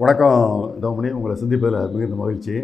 வணக்கம் தோமணி உங்களை சந்திப்பதில் மிகுந்த மகிழ்ச்சி.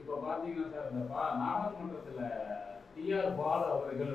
இப்போ பார்த்தீங்கன்னா சார் இந்த பா நாடாளுமன்றத்தில் டிஆர் பாலு அவர்கள்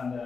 அந்த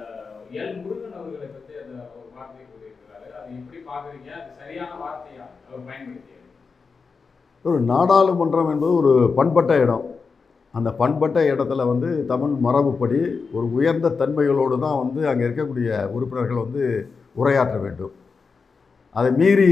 எல். முருகன் அவர்களை பற்றி அந்த ஒரு வார்த்தையை கூறியிருக்கிறாரு. அது எப்படி பார்க்குறீங்க? அது சரியான வார்த்தையா? அவர் பயன்படுத்தியது. ஒரு நாடாளுமன்றம் என்பது ஒரு பண்பட்ட இடம். அந்த பண்பட்ட இடத்துல வந்து தமிழ் மரபுப்படி ஒரு உயர்ந்த தன்மைகளோடு தான் வந்து அங்கே இருக்கக்கூடிய உறுப்பினர்கள் வந்து உரையாற்ற வேண்டும். அதை மீறி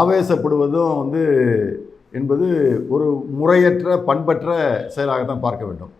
ஆவேசப்படுவதும் வந்து என்பது ஒரு முறையற்ற பண்பற்ற செயலாக தான் பார்க்க வேண்டும்.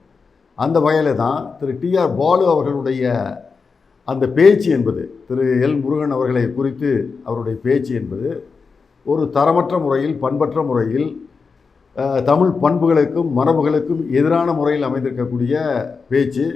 அந்த வகையில் தான் திரு டிஆர் பாலு அவர்களுடைய அந்த பேச்சு என்பது திரு எல் முருகன் அவர்களை குறித்து அவருடைய பேச்சு என்பது ஒரு தரமற்ற முறையில் பண்பற்ற முறையில் தமிழ் பண்புகளுக்கும் மரபுகளுக்கும் எதிரான முறையில் அமைந்திருக்கக்கூடிய பேச்சு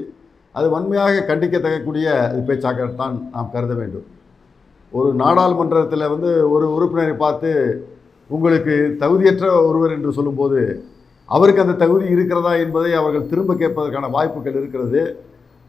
அது வன்மையாக கண்டிக்கத்தக்கக்கூடிய அது பேச்சாகத்தான் நாம் கருத வேண்டும். ஒரு நாடாளுமன்றத்தில் வந்து ஒரு உறுப்பினரை பார்த்து உங்களுக்கு தகுதியற்ற ஒருவர் என்று சொல்லும்போது அவருக்கு அந்த தகுதி இருக்கிறதா என்பதை அவர்கள் திரும்ப கேட்பதற்கான வாய்ப்புகள் இருக்கிறது.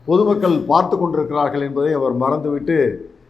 பொதுமக்கள் பார்த்து கொண்டிருக்கிறார்கள் என்பதை அவர் மறந்துவிட்டு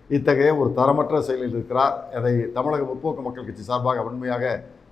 இத்தகைய ஒரு தரமற்ற செயலில் இருக்கிறார். அதை தமிழக முற்போக்கு மக்கள் கட்சி சார்பாக வன்மையாக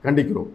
கண்டிக்கிறோம்.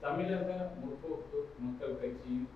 தமிழக முற்போக்கு மக்கள் கட்சியின்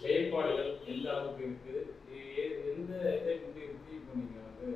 செயல்பாடுகள் எந்த அளவுக்கு இருக்குது எ- எ- எந்த இதை முன்னிறுத்தி இப்போ நீங்கள் வந்து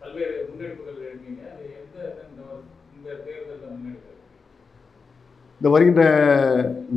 பல்வேறு முன்னெடுப்புகள் எடுப்பீங்க அது எந்த இதை இந்த ஒரு- இந்த தேர்தலில் முன்னெடுக்கிறது இந்த வருகின்ற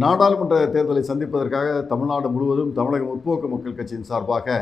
நாடாளுமன்ற தேர்தலை சந்திப்பதற்காக தமிழ்நாடு முழுவதும் தமிழக முற்போக்கு மக்கள் கட்சியின் சார்பாக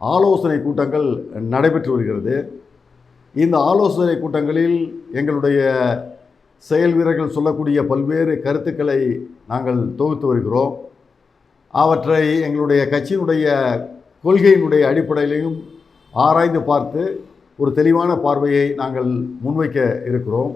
ஆலோசனை கூட்டங்கள் நடைபெற்று வருகிறது. இந்த ஆலோசனை கூட்டங்களில் எங்களுடைய செயல் வீரர்கள் சொல்லக்கூடிய பல்வேறு கருத்துக்களை நாங்கள் தொகுத்து வருகிறோம். அவற்றை எங்களுடைய கட்சியினுடைய கொள்கையினுடைய அடிப்படையிலையும் ஆராய்ந்து பார்த்து ஒரு தெளிவான பார்வையை நாங்கள் முன்வைக்க இருக்கிறோம்.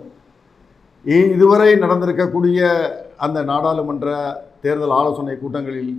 இதுவரை நடந்திருக்கக்கூடிய அந்த நாடாளுமன்ற தேர்தல் ஆலோசனை கூட்டங்களில்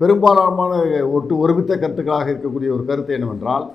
பெரும்பாலான ஒட்டு ஒருமித்த கருத்துக்களாக இருக்கக்கூடிய ஒரு கருத்து என்னவென்றால்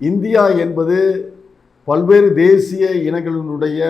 இந்தியா என்பது பல்வேறு தேசிய இனங்களினுடைய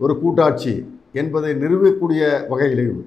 ஒரு கூட்டாட்சி என்பதை நிறுவக்கூடிய வகையிலும்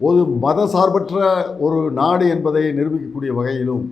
ஒரு மத சார்பற்ற ஒரு நாடு என்பதை நிரூபிக்கக்கூடிய வகையிலும்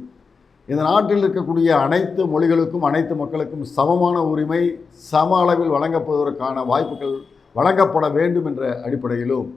இந்த நாட்டில் இருக்கக்கூடிய அனைத்து மொழிகளுக்கும் அனைத்து மக்களுக்கும் சமமான உரிமை சம அளவில் வழங்கப்படுவதற்கான வாய்ப்புகள் வழங்கப்பட வேண்டும் என்ற அடிப்படையிலும்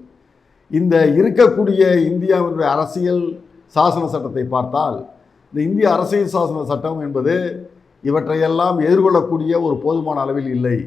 இந்த இருக்கக்கூடிய இந்தியாவினுடைய அரசியல் சாசன சட்டத்தை பார்த்தால் இந்த இந்திய அரசியல் சாசன சட்டம் என்பது இவற்றையெல்லாம் எதிர்கொள்ளக்கூடிய ஒரு போதுமான அளவில் இல்லை.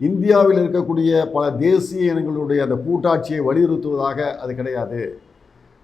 இந்தியாவில் இருக்கக்கூடிய பல தேசிய இனங்களுடைய அந்த கூட்டாட்சியை வலியுறுத்துவதாக அது கிடையாது.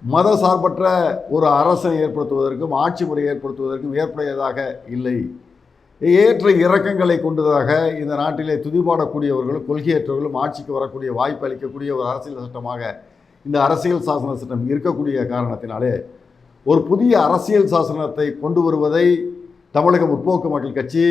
மத சார்பற்ற ஒரு அரசை ஏற்படுத்துவதற்கும் ஆட்சி முறை ஏற்படுத்துவதற்கும் ஏற்புடையதாக இல்லை. ஏற்ற இறக்கங்களை கொண்டதாக இந்த நாட்டிலே துதிபாடக்கூடியவர்களும் கொள்கையற்றவர்களும் ஆட்சிக்கு வரக்கூடிய வாய்ப்பு அளிக்கக்கூடிய ஒரு அரசியல் சட்டமாக இந்த அரசியல் சாசன சட்டம் இருக்கக்கூடிய காரணத்தினாலே ஒரு புதிய அரசியல் சாசனத்தை கொண்டு வருவதை தமிழக முற்போக்கு மக்கள் கட்சி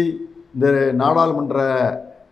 இந்த நாடாளுமன்ற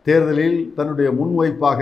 தேர்தலில் தன்னுடைய முன்வைப்பாக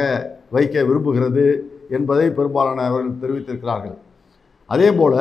வைக்க விரும்புகிறது என்பதை பெரும்பாலானவர்கள் தெரிவித்திருக்கிறார்கள். அதே போல்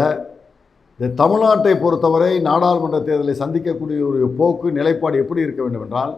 இந்த தமிழ்நாட்டை பொறுத்தவரை நாடாளுமன்ற தேர்தலை சந்திக்கக்கூடிய ஒரு போக்கு நிலைப்பாடு எப்படி இருக்க வேண்டும் என்றால்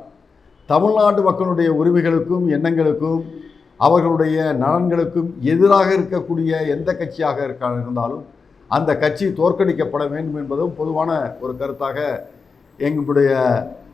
தமிழ்நாட்டு மக்களுடைய உரிமைகளுக்கும் எண்ணங்களுக்கும் அவர்களுடைய நலன்களுக்கும் எதிராக இருக்கக்கூடிய எந்த கட்சியாக இருக்க இருந்தாலும் அந்த கட்சி தோற்கடிக்கப்பட வேண்டும் என்பதும் பொதுவான ஒரு கருத்தாக எங்களுடைய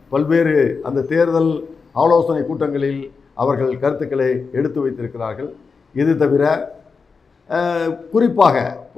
பல்வேறு அந்த தேர்தல் ஆலோசனை கூட்டங்களில் அவர்கள் கருத்துக்களை எடுத்து வைத்திருக்கிறார்கள். இது தவிர குறிப்பாக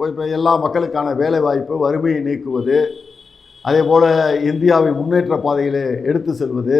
இப்போ எல்லா மக்களுக்கான வேலைவாய்ப்பு வறுமையை நீக்குவது அதே போல் இந்தியாவை முன்னேற்ற பாதையில் எடுத்து செல்வது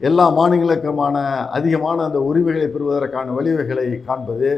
எல்லா மாநிலங்களுக்குமான அதிகமான அந்த உரிமைகளை பெறுவதற்கான வழிவகைகளை காண்பது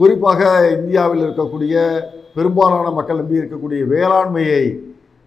குறிப்பாக இந்தியாவில் இருக்கக்கூடிய பெரும்பாலான மக்கள் நம்பி இருக்கக்கூடிய வேளாண்மையை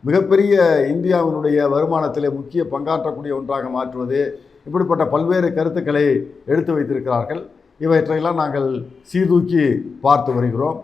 மிகப்பெரிய இந்தியாவினுடைய வருமானத்திலே முக்கிய பங்காற்றக்கூடிய ஒன்றாக மாற்றுவது இப்படிப்பட்ட பல்வேறு கருத்துக்களை எடுத்து வைத்திருக்கிறார்கள். இவற்றையெல்லாம் நாங்கள் சீர்தூக்கி பார்த்து வருகிறோம்.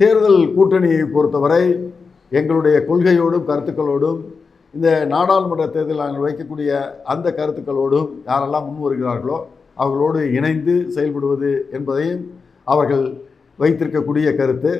தேர்தல் கூட்டணியை பொறுத்தவரை எங்களுடைய கொள்கையோடும் கருத்துக்களோடும் இந்த நாடாளுமன்ற தேர்தலில் நாங்கள் வைக்கக்கூடிய அந்த கருத்துக்களோடும் யாரெல்லாம் முன் வருகிறார்களோ அவர்களோடு இணைந்து செயல்படுவது என்பதையும் அவர்கள் வைத்திருக்கக்கூடிய கருத்து.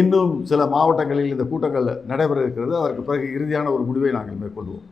இன்னும் சில மாவட்டங்களில் இந்த கூட்டங்கள் நடைபெற இருக்கிறது. அதற்கு பிறகு இறுதியான ஒரு முடிவை நாங்கள் மேற்கொள்வோம்.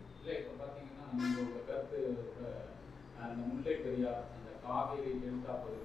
காவேரி டெல்டா பகுதி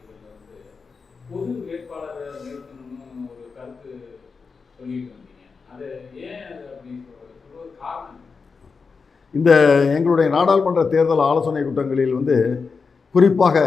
பொது வேட்பாளரை நிறுத்தணும்னு ஒரு கருத்து சொல்லிட்டு வந்தீங்க. அது ஏன் அது அப்படின்னு சொல்றது? காரணம் இந்த எங்களுடைய நாடாளுமன்ற தேர்தல் ஆலோசனை கூட்டங்களில் வந்து குறிப்பாக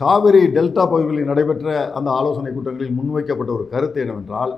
காவிரி டெல்டா பகுதிகளில் நடைபெற்ற அந்த ஆலோசனை கூட்டங்களில் முன்வைக்கப்பட்ட ஒரு கருத்து என்னவென்றால்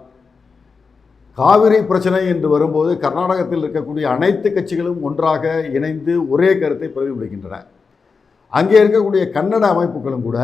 காவிரி பிரச்சனை என்று வரும்போது கர்நாடகத்தில் இருக்கக்கூடிய அனைத்து கட்சிகளும் ஒன்றாக இணைந்து ஒரே கருத்தை பிரதிபலிக்கின்றன. அங்கே இருக்கக்கூடிய கன்னட அமைப்புகளும் கூட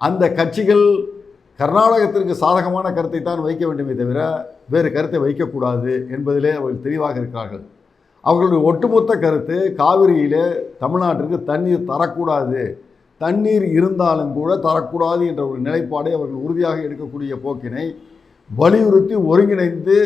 அந்த கட்சிகள் கர்நாடகத்திற்கு சாதகமான கருத்தை தான் வைக்க வேண்டுமே தவிர வேறு கருத்தை வைக்கக்கூடாது என்பதிலே அவர்கள் தெளிவாக இருக்கிறார்கள். அவர்களுடைய ஒட்டுமொத்த கருத்து காவிரியிலே தமிழ்நாட்டிற்கு தண்ணீர் தரக்கூடாது. தண்ணீர் இருந்தாலும் கூட தரக்கூடாது என்ற ஒரு நிலைப்பாடை அவர்கள் உறுதியாக எடுக்கக்கூடிய போக்கினை வலியுறுத்தி ஒருங்கிணைந்து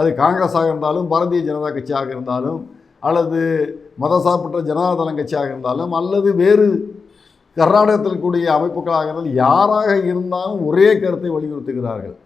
அது காங்கிரஸாக இருந்தாலும் பாரதிய ஜனதா கட்சியாக இருந்தாலும் அல்லது மதசார்பற்ற ஜனதாதளம் கட்சியாக இருந்தாலும் அல்லது வேறு கர்நாடகத்தில் இருக்கக்கூடிய அமைப்புகளாக இருந்தால் யாராக இருந்தாலும் ஒரே கருத்தை வலியுறுத்துகிறார்கள்.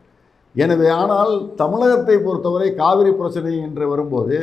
எனவே ஆனால் தமிழகத்தை பொறுத்தவரை காவிரி பிரச்சனை என்று வரும்போது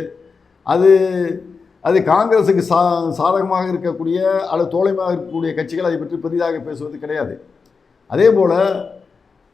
அது அது காங்கிரஸுக்கு சா சாதகமாக இருக்கக்கூடிய அல்லது தோழமையாக இருக்கக்கூடிய கட்சிகள் அதை பற்றி பெரிதாக பேசுவது கிடையாது. அதே போல்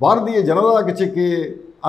பாரதிய ஜனதா கட்சிக்கு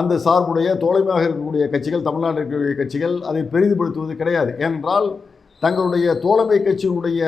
அந்த சார்புடைய தோழமையாக இருக்கக்கூடிய கட்சிகள் தமிழ்நாட்டில் இருக்கக்கூடிய கட்சிகள் அதை பெரிதுபடுத்துவது கிடையாது. ஏனென்றால் தங்களுடைய தோழமை கட்சியினுடைய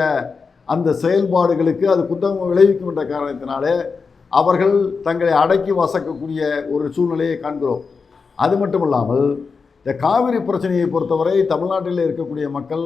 அந்த செயல்பாடுகளுக்கு அது புத்தகம் விளைவிக்கும் என்ற காரணத்தினாலே அவர்கள் தங்களை அடக்கி வசக்கக்கூடிய ஒரு சூழ்நிலையை காண்கிறோம். அது மட்டும் இல்லாமல் இந்த காவிரி பிரச்சனையை பொறுத்தவரை தமிழ்நாட்டில் இருக்கக்கூடிய மக்கள்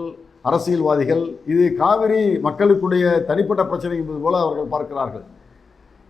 அரசியல்வாதிகள் இது காவிரி மக்களுக்குடைய தனிப்பட்ட பிரச்சனை என்பது போல அவர்கள் பார்க்கிறார்கள்.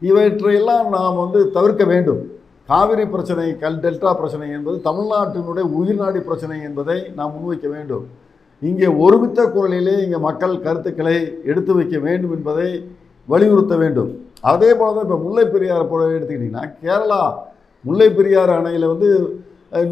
இவற்றையெல்லாம் நாம் வந்து தவிர்க்க வேண்டும். காவிரி பிரச்சனை கல் டெல்டா பிரச்சனை என்பது தமிழ்நாட்டினுடைய உயிர்நாடி பிரச்சனை என்பதை நாம் முன்வைக்க வேண்டும். இங்கே ஒருமித்த குரலிலே இங்கே மக்கள் கருத்துக்களை எடுத்து வைக்க வேண்டும் என்பதை வலியுறுத்த வேண்டும். அதே போல தான் இப்போ முல்லை பெரியார் போல எடுத்துக்கிட்டிங்கன்னா கேரளா முல்லை பெரியார் அணையில் வந்து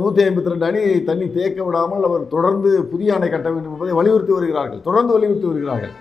நூற்றி ஐம்பத்தி ரெண்டு அணி தண்ணி தேக்க விடாமல் அவர் தொடர்ந்து புதிய அணை கட்ட வேண்டும் என்பதை வலியுறுத்தி வருகிறார்கள். தொடர்ந்து வலியுறுத்தி வருகிறார்கள்.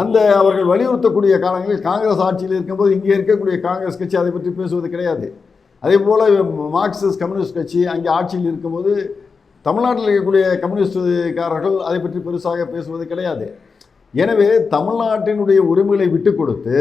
அந்த அவர்கள் வலியுறுத்தக்கூடிய காலங்களில் காங்கிரஸ் ஆட்சியில் இருக்கும்போது இங்கே இருக்கக்கூடிய காங்கிரஸ் கட்சி அதை பற்றி பேசுவது கிடையாது. அதே போல் மார்க்சிஸ்ட் கம்யூனிஸ்ட் கட்சி அங்கே ஆட்சியில் இருக்கும்போது தமிழ்நாட்டில் இருக்கக்கூடிய கம்யூனிஸ்டுக்காரர்கள் அதை பற்றி பெருசாக பேசுவது கிடையாது. எனவே தமிழ்நாட்டினுடைய உரிமைகளை விட்டு கொடுத்து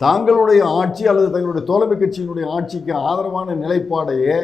தாங்களுடைய ஆட்சி அல்லது தங்களுடைய தோழமை கட்சியினுடைய ஆட்சிக்கு ஆதரவான நிலைப்பாடையே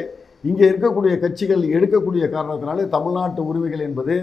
இங்கே இருக்கக்கூடிய கட்சிகள் எடுக்கக்கூடிய காரணத்தினாலே தமிழ்நாட்டு உரிமைகள் என்பது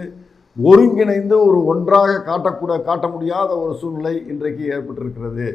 ஒருங்கிணைந்து ஒரு ஒன்றாக காட்டக்கூட காட்ட முடியாத ஒரு சூழ்நிலை இன்றைக்கு ஏற்பட்டிருக்கிறது.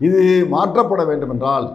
இது மாற்றப்பட வேண்டுமென்றால்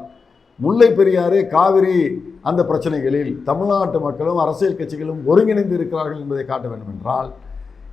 முல்லை பெரியாறு காவிரி அந்த பிரச்சனைகளில் தமிழ்நாட்டு மக்களும் அரசியல் கட்சிகளும் ஒருங்கிணைந்து இருக்கிறார்கள் என்பதை காட்ட வேண்டும் என்றால்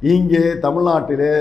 இங்கே தமிழ்நாட்டிலே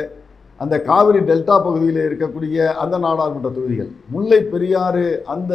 அந்த காவிரி டெல்டா பகுதியில் இருக்கக்கூடிய அந்த நாடாளுமன்ற தொகுதிகள் முல்லை பெரியாறு அந்த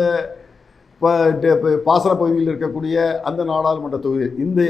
ப- டெ- பாசன பகுதியில் இருக்கக்கூடிய அந்த நாடாளுமன்ற தொகுதி இந்த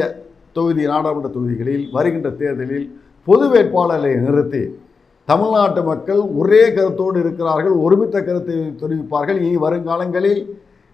தொகுதி நாடாளுமன்ற தொகுதிகளில் வருகின்ற தேர்தலில் பொது வேட்பாளர்களை நிறுத்தி தமிழ்நாட்டு மக்கள் ஒரே கருத்தோடு இருக்கிறார்கள் ஒருமித்த கருத்தை தெரிவிப்பார்கள். இனி வருங்காலங்களில்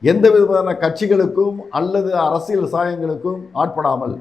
எந்த விதமான கட்சிகளுக்கும் அல்லது அரசியல் சாயங்களுக்கும் ஆட்படாமல்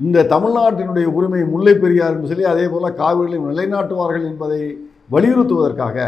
இந்த தமிழ்நாட்டினுடைய உரிமை முல்லை பெரியார் என்று சொல்லி அதே போல் காவிரிகளையும் நிலைநாட்டுவார்கள் என்பதை வலியுறுத்துவதற்காக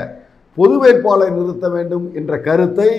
பொது வேட்பாளரை நிறுத்த வேண்டும் என்ற கருத்தை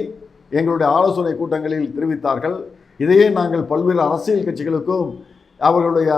எங்களுடைய ஆலோசனை கூட்டங்களில் தெரிவித்தார்கள். இதையே நாங்கள் பல்வேறு அரசியல் கட்சிகளுக்கும் அவர்களுடைய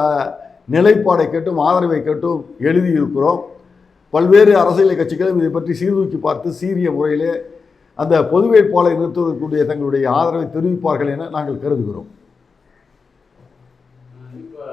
நிலைப்பாடை கேட்டும் ஆதரவை கேட்டும் எழுதியிருக்கிறோம். பல்வேறு அரசியல் கட்சிகளும் இதை பற்றி சீர்தூக்கி பார்த்து சீரிய முறையிலே அந்த பொது வேட்பாளரை நிறுத்துவதற்குரிய தங்களுடைய ஆதரவை தெரிவிப்பார்கள் என நாங்கள் கருதுகிறோம். இப்போ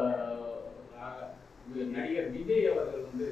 நடிகர் விஜய் அவர்கள் வந்து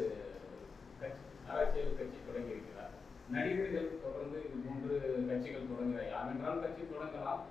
கட்சி- அரசியல் கட்சி தொடங்கி இருக்கிறார் நடிகர்கள் தொடர்ந்து இது போன்று கட்சிகள் தொடங்குற யாரென்றாலும் கட்சி தொடங்கலாம்.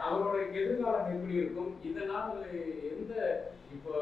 அவருடைய எதிர்காலம் எப்படி இருக்கும்? இதனால் எந்த இப்போ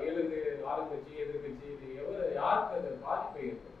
எழுது ஆளுங்கட்சி எதிர்கட்சி இது எவ்வளவு யாருக்கு பாதிப்பை ஏற்படும்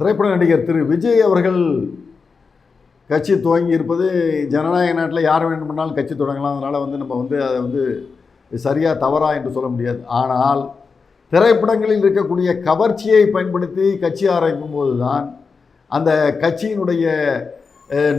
திரைப்பட நடிகர் திரு விஜய் அவர்கள் கட்சி துவங்கி இருப்பது ஜனநாயக நாட்டில் யார் வேண்டுமானாலும் கட்சி தொடங்கலாம். அதனால் வந்து நம்ம வந்து அதை வந்து சரியாக தவறா என்று சொல்ல முடியாது. ஆனால் திரைப்படங்களில் இருக்கக்கூடிய கவர்ச்சியை பயன்படுத்தி கட்சி ஆரம்பிக்கும் போது தான் அந்த கட்சியினுடைய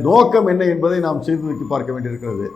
நோக்கம் என்ன என்பதை நாம் சீர்தூக்கி பார்க்க வேண்டியிருக்கிறது.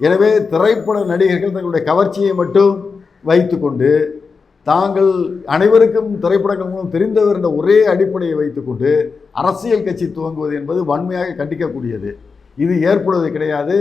எனவே திரைப்பட நடிகர்கள் தங்களுடைய கவர்ச்சியை மட்டும் வைத்துக்கொண்டு தாங்கள் அனைவருக்கும் திரைப்படங்கள் மூலம் தெரிந்தவர் என்ற ஒரே அடிப்படையை வைத்துக்கொண்டு அரசியல் கட்சி துவங்குவது என்பது வன்மையாக கண்டிக்கக்கூடியது. இது ஏற்படுவது கிடையாது.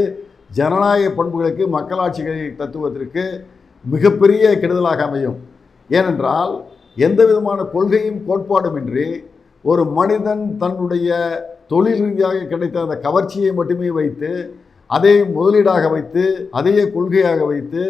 ஜனநாயக பண்புகளுக்கு மக்களாட்சி தத்துவத்திற்கு மிகப்பெரிய கெடுதலாக அமையும். ஏனென்றால் எந்த விதமான கொள்கையும் கோட்பாடுமின்றி ஒரு மனிதன் தன்னுடைய தொழில் ரீதியாக கிடைத்த அந்த கவர்ச்சியை மட்டுமே வைத்து அதை முதலீடாக வைத்து அதையே கொள்கையாக வைத்து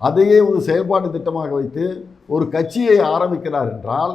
அதையே ஒரு செயல்பாட்டு திட்டமாக வைத்து ஒரு கட்சியை ஆரம்பிக்கிறார் என்றால்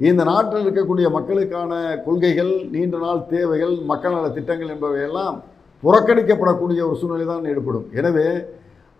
இந்த நாட்டில் இருக்கக்கூடிய மக்களுக்கான கொள்கைகள் நீண்ட நாள் தேவைகள் மக்கள் நல திட்டங்கள் என்பவையெல்லாம் புறக்கணிக்கப்படக்கூடிய ஒரு சூழ்நிலை தான் ஏற்படும். எனவே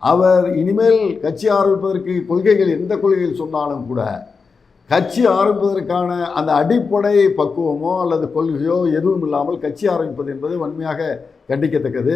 அவர் இனிமேல் கட்சி ஆரம்பிப்பதற்கு கொள்கைகள் எந்த கொள்கைகள் சொன்னாலும் கூட கட்சி ஆரம்பிப்பதற்கான அந்த அடிப்படை பக்குவமோ அல்லது கொள்கையோ எதுவும் இல்லாமல் கட்சி ஆரம்பிப்பது என்பது வன்மையாக கண்டிக்கத்தக்கது.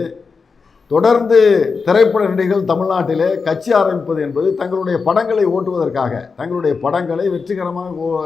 தொடர்ந்து திரைப்பட நடிகர்கள் தமிழ்நாட்டிலே கட்சி ஆரம்பிப்பது என்பது தங்களுடைய படங்களை ஓட்டுவதற்காக தங்களுடைய படங்களை வெற்றிகரமாக ஓ-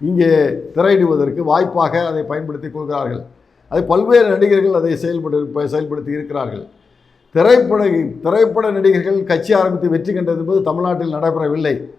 இங்கே திரையிடுவதற்கு வாய்ப்பாக அதை பயன்படுத்தி கொள்கிறார்கள். அதை பல்வேறு நடிகர்கள் அதை செயல்படு செயல்படுத்தி இருக்கிறார்கள். திரைப்பட திரைப்பட நடிகர்கள் கட்சி ஆரம்பித்து வெற்றி கண்டது என்பது தமிழ்நாட்டில் நடைபெறவில்லை.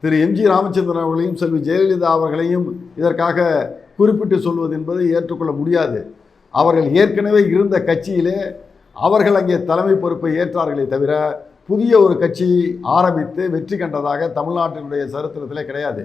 திரு எம்ஜி ராமச்சந்திரன் அவர்களையும் செல்வி ஜெயலலிதா அவர்களையும் இதற்காக குறிப்பிட்டு சொல்வது என்பது ஏற்றுக்கொள்ள முடியாது. அவர்கள் ஏற்கனவே இருந்த கட்சியிலே அவர்கள் அங்கே தலைமை பொறுப்பை ஏற்றார்களே தவிர புதிய ஒரு கட்சி ஆரம்பித்து வெற்றி கண்டதாக தமிழ்நாட்டினுடைய சரித்திரத்திலே கிடையாது.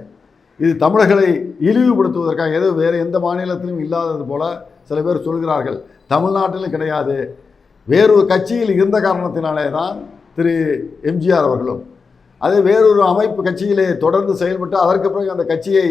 இது தமிழர்களை இழிவுபடுத்துவதற்காக ஏதோ வேறு எந்த மாநிலத்திலும் இல்லாதது போல சில பேர் சொல்கிறார்கள். தமிழ்நாட்டிலும் கிடையாது. வேறொரு கட்சியில் இருந்த காரணத்தினாலே தான் திரு. எம்ஜிஆர் அவர்களும். அதே வேறொரு அமைப்பு கட்சியிலே தொடர்ந்து செயல்பட்டு அதற்கு பிறகு அந்த கட்சியை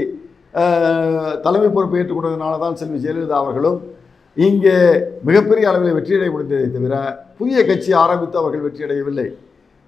தலைமை பொறுப்பு ஏற்றுக்கொண்டதுனால தான் செல்வி ஜெயலலிதா அவர்களும் இங்கே மிகப்பெரிய அளவில் வெற்றியடைய முடிந்ததை தவிர புதிய கட்சி ஆரம்பித்து அவர்கள் வெற்றியடையவில்லை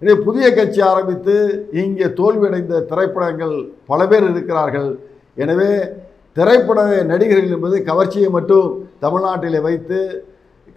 எனவே புதிய கட்சி ஆரம்பித்து இங்கே தோல்வியடைந்த திரைப்படங்கள் பல பேர் இருக்கிறார்கள். எனவே திரைப்பட நடிகர்கள் என்பது கவர்ச்சியை மட்டும் தமிழ்நாட்டிலே வைத்து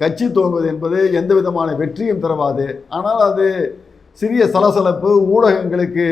கட்சி துவங்குவது என்பது எந்த விதமான வெற்றியும் தரவாது. ஆனால் அது சிறிய சலசலப்பு ஊடகங்களுக்கு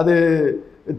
அது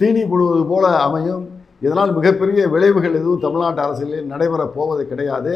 தீனி போடுவது போல அமையும். இதனால் மிகப்பெரிய விளைவுகள் எதுவும் தமிழ்நாட்டு அரசியலில் நடைபெறப் போவது கிடையாது.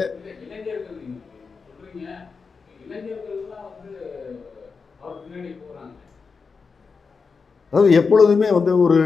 அதாவது எப்பொழுதுமே வந்து ஒரு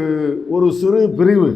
ஒரு சிறு பிரிவு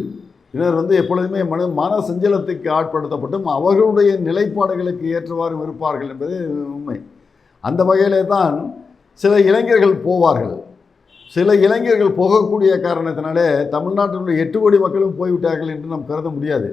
இனர் வந்து எப்பொழுதுமே மன மன சஞ்சலத்துக்கு ஆட்படுத்தப்பட்டும் அவர்களுடைய நிலைப்பாடுகளுக்கு ஏற்றவாறு இருப்பார்கள் என்பது உண்மை. அந்த வகையிலே தான் சில இளைஞர்கள் போவார்கள். சில இளைஞர்கள் போகக்கூடிய காரணத்தினாலே தமிழ்நாட்டினுடைய எட்டு கோடி மக்களும் போய்விட்டார்கள் என்று நாம் கருத முடியாது.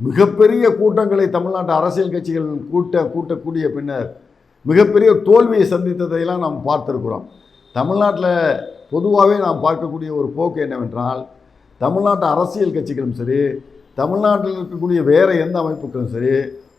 மிகப்பெரிய கூட்டங்களை தமிழ்நாட்டு அரசியல் கட்சிகள் கூட்ட கூட்டக்கூடிய பின்னர் மிகப்பெரிய தோல்வியை சந்தித்ததையெல்லாம் நாம் பார்த்திருக்கிறோம். தமிழ்நாட்டில் பொதுவாகவே நாம் பார்க்கக்கூடிய ஒரு போக்கு என்னவென்றால் தமிழ்நாட்டு அரசியல் கட்சிகளும் சரி தமிழ்நாட்டில் இருக்கக்கூடிய வேறு எந்த அமைப்புகளும் சரி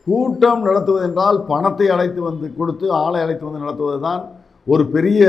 கூட்டம் நடத்துவது என்றால் பணத்தை அழைத்து வந்து கொடுத்து ஆளை அழைத்து வந்து நடத்துவது தான் ஒரு பெரிய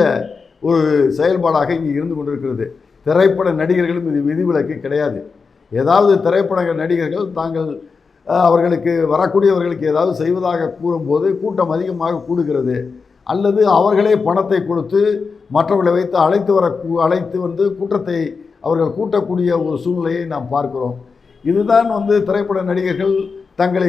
ஒரு செயல்பாடாக இங்கே இருந்து கொண்டிருக்கிறது. திரைப்பட நடிகர்களும் இது விதிவிலக்கு கிடையாது. ஏதாவது திரைப்பட நடிகர்கள் தாங்கள் அவர்களுக்கு வரக்கூடியவர்களுக்கு ஏதாவது செய்வதாக கூறும்போது கூட்டம் அதிகமாக கூடுகிறது. அல்லது அவர்களே பணத்தை கொடுத்து மற்றவர்களை வைத்து அழைத்து வர கூ- அழைத்து வந்து கூட்டத்தை அவர்கள் கூட்டக்கூடிய ஒரு சூழ்நிலையை நாம் பார்க்கிறோம். இதுதான் வந்து திரைப்பட நடிகர்கள் தங்களை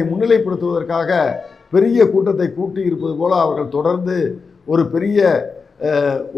முன்னிலைப்படுத்துவதற்காக பெரிய கூட்டத்தை கூட்டி இருப்பது போல அவர்கள் தொடர்ந்து ஒரு பெரிய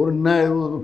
ஒரு ந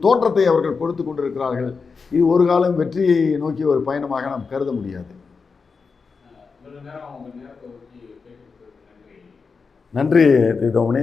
தோற்றத்தை அவர்கள் கொடுத்து கொண்டிருக்கிறார்கள். இது ஒரு காலம் வெற்றியை நோக்கிய ஒரு பயணமாக நாம் கருத முடியாது. நன்றி. தோமணி